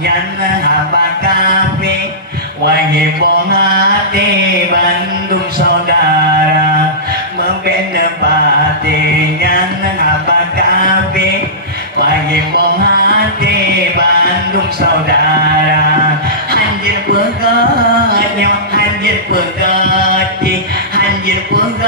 yang hamba kafe. Wahai hati Bandung saudara. Membenepati yang hamba kafe. Wahai hati Bandung saudara. Hanjir pegatnya Hanjir pegati. Hanjir pegatnya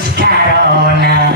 virus corona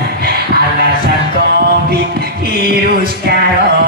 Alasan covid virus corona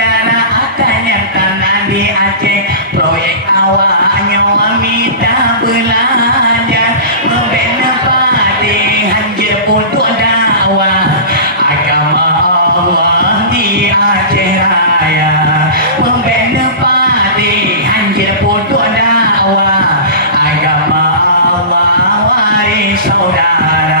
saudara.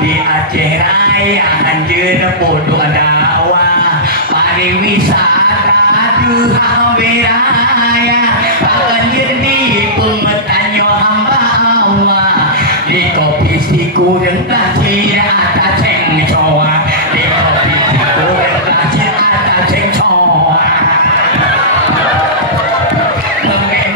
Di Aceh Raya hanjir untuk dakwah Pariwisata duha wiraya Banjir di pengetanyo hamba Allah Di kopi siku dan kasih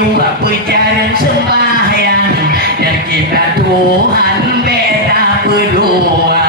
terkendiu pejaran sembahyang. Dan kita Tuhan beda berdua.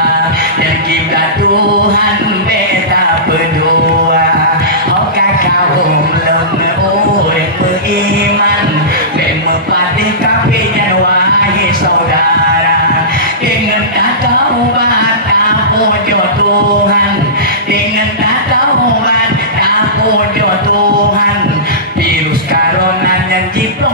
Dan kita Tuhan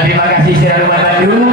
Terima kasih rumah Bandung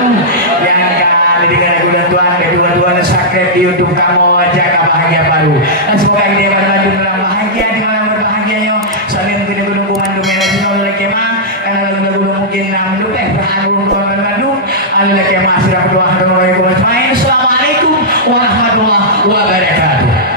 yang kali dengan lagu dan Tuhan kedua-dua sakit di untuk kamu jaga bahagia baru. Dan semoga ini pada Bandung dalam bahagia di malam berbahagianya. Saling tidak menunggu Bandung yang lagi oleh kemah karena lagu-lagu mungkin mendukung eh berhagung pada Bandung oleh kemah sudah berdoa Assalamualaikum Assalamualaikum warahmatullahi wabarakatuh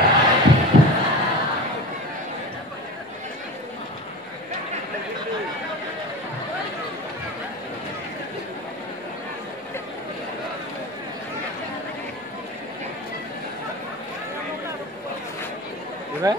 Değil mi?